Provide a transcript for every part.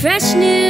fresh new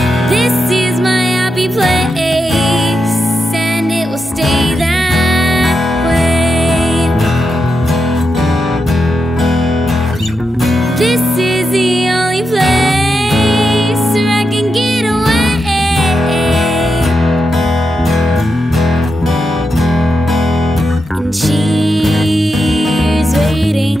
waiting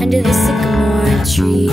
under the sycamore tree.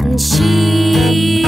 And she's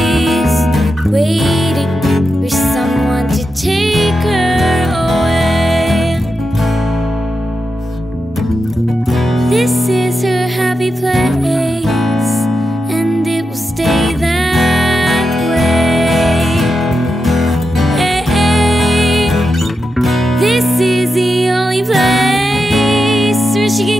waiting for someone to take her away. This is her.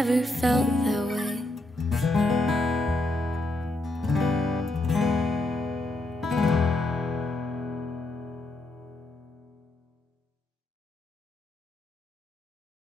never felt that